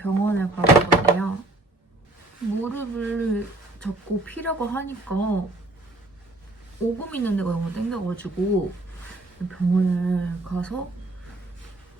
병원에 가보거든요. 무릎을 잡고 피려고 하니까 오금 있는 데가 너무 땡겨가지고 병원에 가서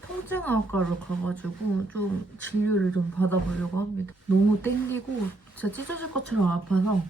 통증학과로 가가지고 좀 진료를 좀 받아보려고 합니다. 너무 땡기고 진짜 찢어질 것처럼 아파서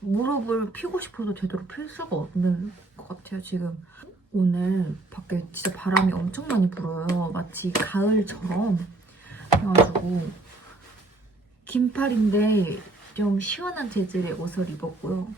무릎을 피고 싶어도 제대로 필 수가 없는 것 같아요 지금. 오늘 밖에 진짜 바람이 엄청 많이 불어요. 마치 가을처럼. 그래가지고 긴팔인데 좀 시원한 재질의 옷을 입었고요.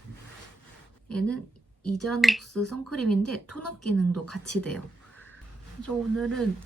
얘는 이자녹스 선크림인데 톤업 기능도 같이 돼요. 그래서 오늘은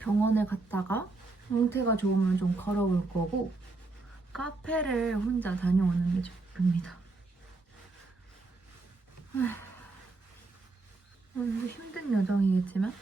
병원에 갔다가 상태가 좋으면 좀 걸어볼 거고 카페를 혼자 다녀오는 게 목표입니다. 아휴, 오늘도 힘든 여정이겠지만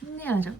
힘내야죠.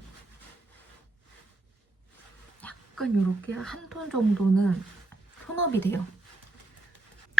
약간 이렇게 한 톤 정도는 톤업이 돼요.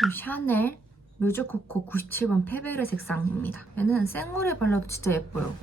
이 샤넬 뮤즈코코 97번 페베르 색상입니다. 얘는 생얼에 발라도 진짜 예뻐요.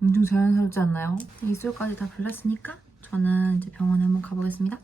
엄청 자연스럽지 않나요? 입술까지 다 발랐으니까 저는 이제 병원에 한번 가보겠습니다.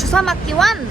주사 맞기 완!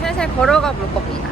살살 걸어가 볼 겁니다.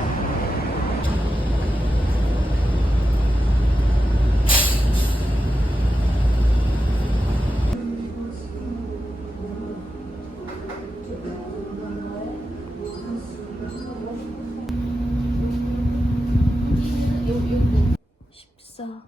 십사,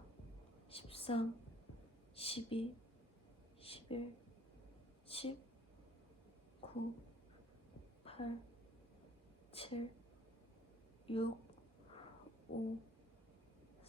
십삼, 십이, 십일, 십, 구, 팔, 칠, 육, 오,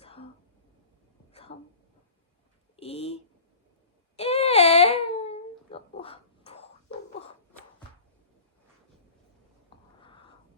사, 삼, 이, 일. 너무 아파, 너무 아파.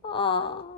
아.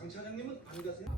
강 차장님은 안 가세요?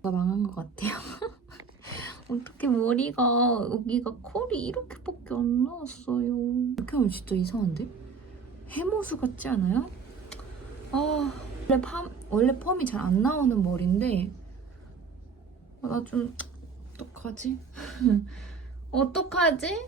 가 망한 것 같아요. 어떻게 머리가 여기가 컬이 이렇게밖에 안 나왔어요. 이렇게 하면 진짜 이상한데? 해모수 같지 않아요? 아 원래 팜 원래 펌이 잘 안 나오는 머리인데 아, 나좀 어떡하지? 어떡하지?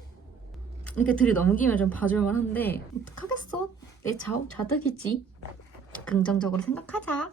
이렇게 들이 넘기면 좀 봐줄만 한데 어떡하겠어? 내 자업 자득이지. 긍정적으로 생각하자.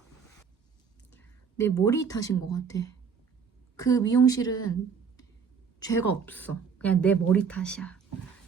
내 머리 탓인 것 같아. 그 미용실은 죄가 없어. 그냥 내 머리 탓이야.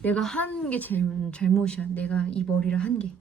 내가 한 게 잘못이야. 내가 이 머리를 한 게.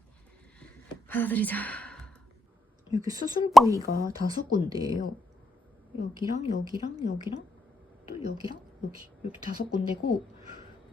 받아들이자. 이렇게 수술 부위가 다섯 군데예요. 여기랑 여기랑 여기랑 또 여기랑 여기 이렇게 다섯 군데고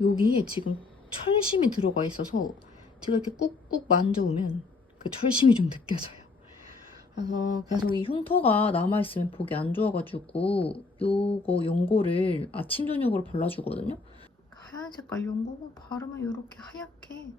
여기에 지금 철심이 들어가 있어서 제가 이렇게 꾹꾹 만져보면 그 철심이 좀 느껴져요. 그래서 계속 이 흉터가 남아있으면 보기 안 좋아가지고 요거 연고를 아침 저녁으로 발라주거든요. 하얀 색깔 연고만 바르면 이렇게 하얗게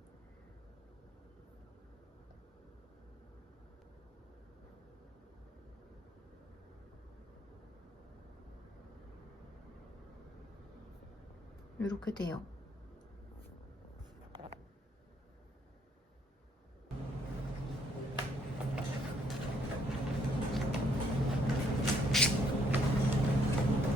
이렇게 돼요.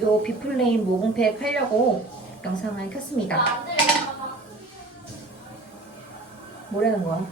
요 비플레인 모공팩 하려고 영상을 켰습니다. 뭐라는 거야?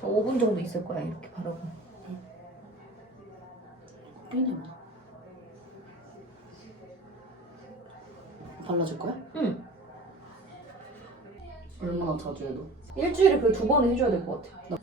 저 5분 정도 있을 거야 이렇게 바르고. 삐님 발라줄 거야? 응. 얼마나 자주 해도? 일주일에 그두 번은 해줘야 될 것 같아.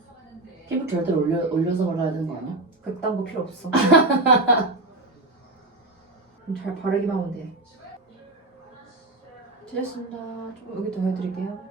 피부 결대를 올려, 올려서 발라야 되는 거 아니야? 그딴 거 필요 없어. 그럼 잘 바르기만 하면 돼. 찢었습니다. 좀 여기 더 해드릴게요.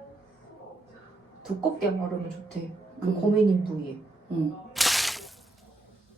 두껍게 바르면 좋대. 그 음. 고민인 부위에. 응.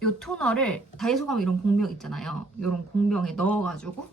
이 토너를 다이소 가면 이런 공병 있잖아요. 이런 공병에 넣어가지고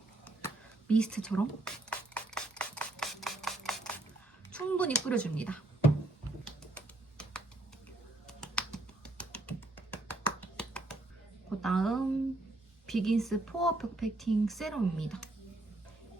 미스트처럼 충분히 뿌려줍니다. 다음 비긴스 포어 퍼펙팅 세럼입니다.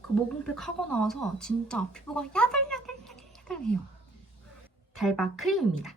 그 모공팩 하고 나와서 진짜 피부가 야들야들야들야들해요. 달바 크림입니다.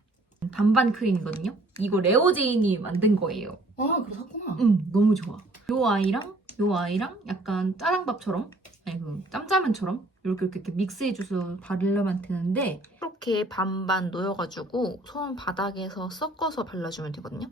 반반 크림이거든요. 이거 레오제인이 만든 거예요. 아, 그래 샀구나. 응, 너무 좋아. 요 아이랑 요 아이랑 약간 짜장밥처럼 아니 그 짬짜면처럼 이렇게 이렇게, 이렇게 믹스해줘서 바르려면 되는데 이렇게 반반 놓여가지고 손 바닥에서 섞어서 발라주면 되거든요.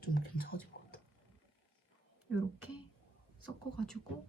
좀 괜찮아질 것. 이렇게 섞어가지고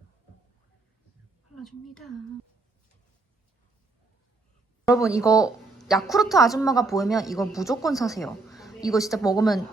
발라줍니다. 여러분 이거 야쿠르트 아줌마가 보이면 이거 무조건 사세요. 이거 진짜 먹으면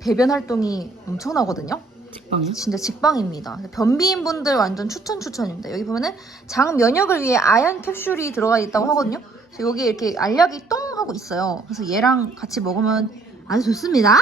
배변 활동이 엄청나거든요. 직방이야? 진짜 직방입니다. 변비인 분들 완전 추천 추천입니다. 여기 보면은 장 면역을 위해 아연 캡슐이 들어가 있다고 하거든요. 그래서 여기 이렇게 알약이 똥 하고 있어요. 그래서 얘랑 같이 먹으면 아주 좋습니다.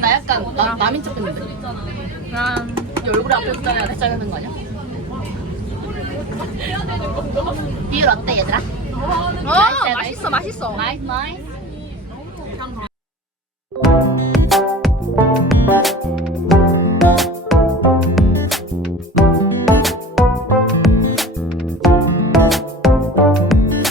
나 약간 나, 남인 척 했는데. 난 얼굴 앞에 있잖아. 내 짜는 거 아니야? 비율 어때 얘들아? 어, 맛있어 맛있어. 나이스.